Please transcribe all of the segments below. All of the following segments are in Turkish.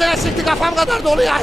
ortaya çıktı kafam kadar dolu ya.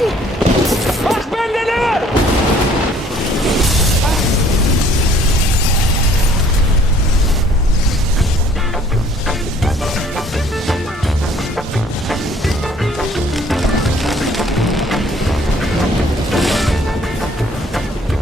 Bak bende ne var?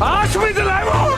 Ağaç mıydı lan bu?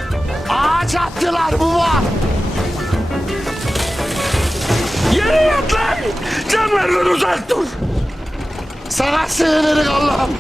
Ağaç attılar baba. Canlarından uzak dur! Sana sığınırız Allah'ım.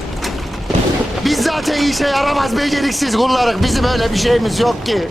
Biz zaten işe yaramaz beceriksiz kullarık. Bizim öyle bir şeyimiz yok ki.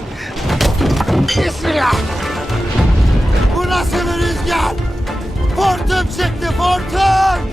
Bismillah. Bu nasıl bir rüzgar? Fortum çıktı fortum.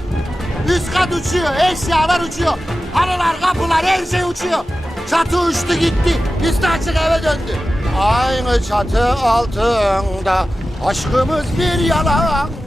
Üst kat uçuyor, eşyalar uçuyor. Halılar, kapılar, her şey uçuyor. Çatı uçtu gitti, üstü açık eve döndü. Aynı çatı altında aşkımız bir yalan.